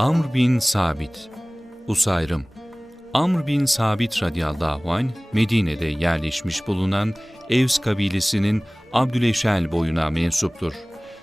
Amr bin Sabit Usayrım Amr bin Sabit radıyallahu anh Medine'de yerleşmiş bulunan Evs kabilesinin Abdüleşel boyuna mensuptur.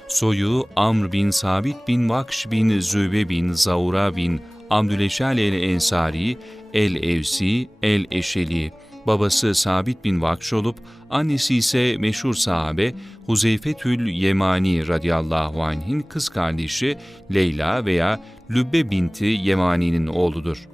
Soyu Amr bin Sabit bin Vakş bin Zübe bin Zaura bin Abdüleşel el-Ensari, el-Evsi, el-Eşeli, babası Sabit bin Vakş olup annesi ise meşhur sahabe Huzeyfetül Yemani radıyallahu anh'in kız kardeşi Leyla veya Lübbe binti Yemani'nin oğludur.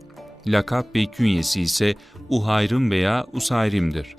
Lakap ve künyesi ise Uhayrım veya Usayrim'dir.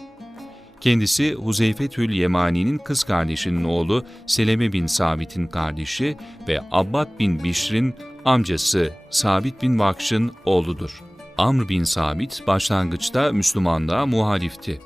Kendisi Huzeyfetül Yemani'nin kız kardeşinin oğlu Seleme bin Sabit'in kardeşi ve Abbad bin Bişr'in amcası Sabit bin Vakş'ın oğludur. Amr bin Sabit başlangıçta Müslümanlığa muhalifti.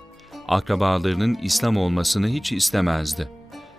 Akrabalarının İslam olmasını hiç istemezdi.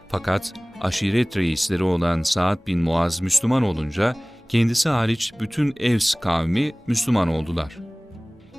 Fakat aşiret reisleri olan Saad bin Muaz Müslüman olunca kendisi hariç bütün Evs kavmi Müslüman oldular.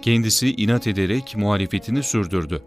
Kendisi inat ederek muhalefetini sürdürdü.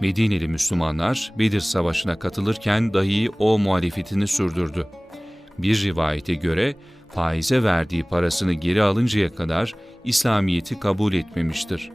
Medineli Müslümanlar Bedir Savaşı'na katılırken dahi o muhalefetini sürdürdü. Bir rivayete göre faize verdiği parasını geri alıncaya kadar İslamiyet'i kabul etmemiştir.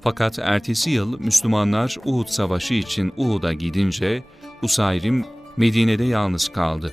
Fakat ertesi yıl Müslümanlar Uhud Savaşı için Uhud'a gidince Usayrim Medine'de yalnız kaldı.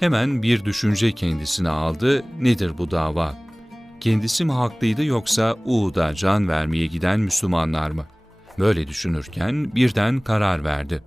Hemen bir düşünce kendisine aldı, nedir bu dava? Kendisi mi haklıydı yoksa Uhud'a can vermeye giden Müslümanlar mı? Böyle düşünürken birden karar verdi.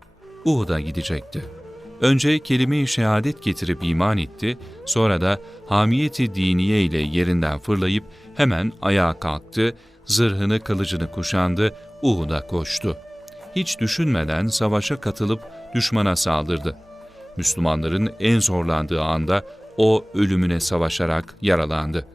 Uhud'a gidecekti. Önce kelime-i şehadet getirip iman etti, sonra da hamiyeti diniye ile yerinden fırlayıp hemen ayağa kalktı, zırhını kılıcını kuşandı, Uhud'a koştu. Hiç düşünmeden savaşa katılıp düşmana saldırdı. Müslümanların en zorlandığı anda o ölümüne savaşarak yaralandı.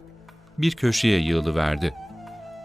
Bir köşeye yığılıverdi.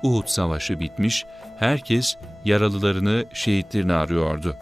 Uhud savaşı bitmiş, herkes yaralılarını, şehitlerini arıyordu.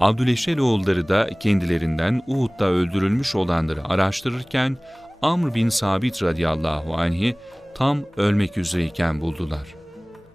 Abdüleşeloğulları da kendilerinden Uhud'da öldürülmüş olanları araştırırken Amr bin Sabit radıyallahu anh'i tam ölmek üzereyken buldular.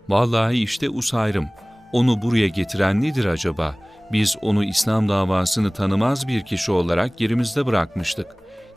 Vallahi işte Usayrım, onu buraya getiren nedir acaba? Biz onu İslam davasını tanımaz bir kişi olarak yerimizde bırakmıştık.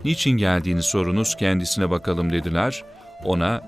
Niçin geldiğini sorunuz kendisine bakalım dediler. Ona,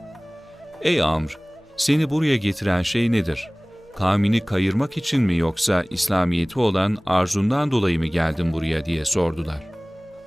''Ey Amr, seni buraya getiren şey nedir? Kavmini kayırmak için mi yoksa İslamiyeti olan arzundan dolayı mı geldin buraya?'' diye sordular.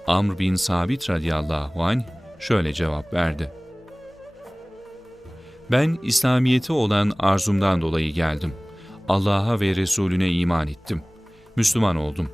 Amr bin Sabit radıyallahu anh şöyle cevap verdi. Ben İslamiyeti olan arzumdan dolayı geldim. Allah'a ve Resulüne iman ettim. Müslüman oldum.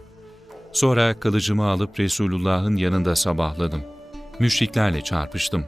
Sonra kılıcımı alıp Resulullah'ın yanında sabahladım. Müşriklerle çarpıştım.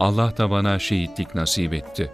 Allah da bana şehitlik nasip etti.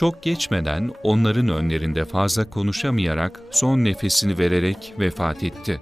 Çok geçmeden onların önlerinde fazla konuşamayarak son nefesini vererek vefat etti.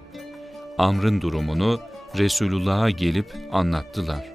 Amr'ın durumunu Resulullah'a gelip anlattılar.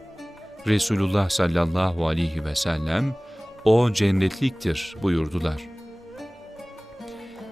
Resulullah sallallahu aleyhi ve sellem, o cennetliktir buyurdular.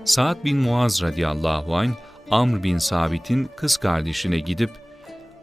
Sa'd bin Muaz radıyallahu anh, Amr bin Sabit'in kız kardeşine gidip,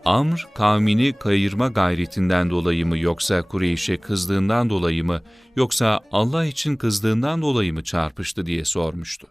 Amr kavmini kayırma gayretinden dolayı mı yoksa Kureyş'e kızdığından dolayı mı yoksa Allah için kızdığından dolayı mı çarpıştı diye sormuştu.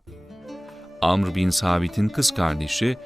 Amr bin Sabit'in kız kardeşi,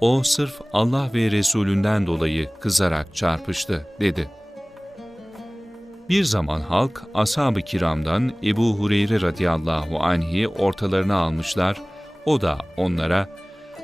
o sırf Allah ve Resulünden dolayı kızarak çarpıştı dedi. Bir zaman halk ashab-ı kiramdan Ebu Hureyre radıyallahu anh'i ortalarına almışlar, o da onlara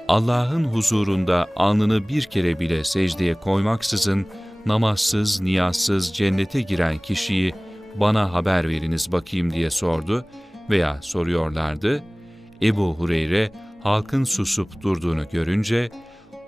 Allah'ın huzurunda alnını bir kere bile secdeye koymaksızın namazsız, niyazsız cennete giren kişiyi bana haber veriniz bakayım diye sordu veya soruyorlardı. Ebu Hureyre halkın susup durduğunu görünce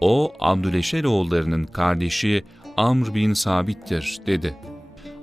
o Abdüleşeloğullarının kardeşi Amr bin Sabit'tir dedi.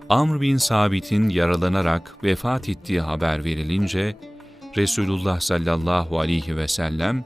Amr bin Sabit'in yaralanarak vefat ettiği haber verilince Resulullah sallallahu aleyhi ve sellem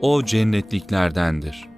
o cennetliklerdendir.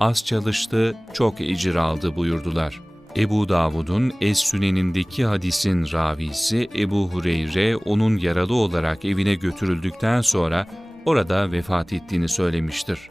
Az çalıştı, çok ecir aldı buyurdular. Ebu Davud'un Es-Sünen'indeki hadisin ravisi Ebu Hureyre onun yaralı olarak evine götürüldükten sonra orada vefat ettiğini söylemiştir.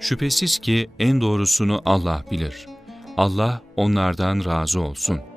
Şüphesiz ki en doğrusunu Allah bilir. Allah onlardan razı olsun.''